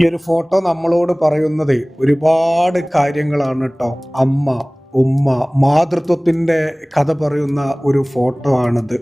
ഈ ഒരു ഫോട്ടോ നമ്മളോട് പറയുന്നത് ഒരുപാട് കാര്യങ്ങളാണ് കേട്ടോ അമ്മ ഉമ്മ മാതൃത്വത്തിന്റെ കഥ പറയുന്ന ഒരു ഫോട്ടോ ആണിത്.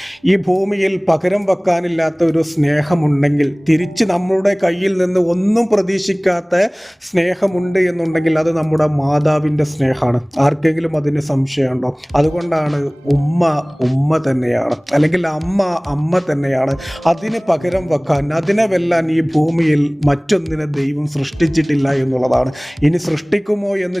ഈ ഭൂമിയിൽ പകരം വെക്കാനില്ലാത്ത ഒരു സ്നേഹമുണ്ടെങ്കിൽ തിരിച്ച് നമ്മളുടെ കയ്യിൽ നിന്ന് ഒന്നും പ്രതീക്ഷിക്കാത്ത സ്നേഹമുണ്ട് എന്നുണ്ടെങ്കിൽ അത് നമ്മുടെ മാതാവിന്റെ സ്നേഹമാണ്. ആർക്കെങ്കിലും അതിന് സംശയമുണ്ടോ? അതുകൊണ്ടാണ് ഉമ്മ ഉമ്മ തന്നെയാണ്. അല്ലെങ്കിൽ അമ്മ അമ്മ തന്നെയാണ്. അതിന് പകരം വെക്കാൻ അതിനെ വെല്ലാൻ ഈ ഭൂമിയിൽ മറ്റൊന്നിനെ ദൈവം സൃഷ്ടിച്ചിട്ടില്ല എന്നുള്ളതാണ്. ഇനി സൃഷ്ടിക്കുമോ എന്ന്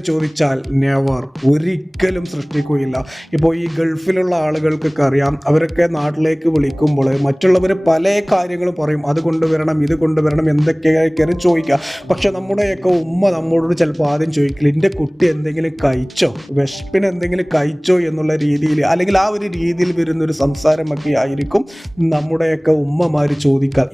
ചോദിച്ചാൽ നെവർ ഒരിക്കലും സൃഷ്ടിക്കുകയില്ല. ഇപ്പോൾ ഈ ഗൾഫിലുള്ള ആളുകൾക്കൊക്കെ അറിയാം അവരൊക്കെ നാട്ടിലേക്ക് വിളിക്കുമ്പോൾ മറ്റുള്ളവർ പല കാര്യങ്ങളും പറയും. അത് കൊണ്ടുവരണം ഇത് കൊണ്ടുവരണം എന്തൊക്കെയൊക്കെയാണ് ചോദിക്കുക. പക്ഷെ നമ്മുടെയൊക്കെ ഉമ്മ നമ്മളോട് ചിലപ്പോൾ ആദ്യം ചോദിക്കില്ല. എന്റെ കുട്ടി എന്തെങ്കിലും കഴിച്ചോ? വിശപ്പിന് എന്തെങ്കിലും കഴിച്ചോ? എന്നുള്ള രീതിയിൽ അല്ലെങ്കിൽ ആ ഒരു രീതിയിൽ വരുന്നൊരു സംസാരമൊക്കെ ആയിരിക്കും നമ്മുടെയൊക്കെ ഉമ്മമാർ ചോദിക്കുക.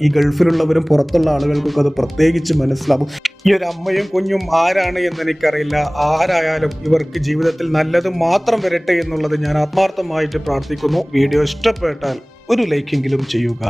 ഈ ഗൾഫിലുള്ളവരും പുറത്തുള്ള ആളുകൾക്കൊക്കെ അത് പ്രത്യേകിച്ച് മനസ്സിലാവും. ഈ ഒരു അമ്മയും കുഞ്ഞും ആരാണ് എന്ന് എനിക്കറിയില്ല ആരായാലും ഇവർക്ക് ജീവിതത്തിൽ നല്ലത് മാത്രം വരട്ടെ എന്നുള്ളത് ഞാൻ ആത്മാർത്ഥമായിട്ട് പ്രാർത്ഥിക്കുന്നു. വീഡിയോ ഇഷ്ടപ്പെട്ടാൽ ഒരു ലൈക്കെങ്കിലും ചെയ്യുക.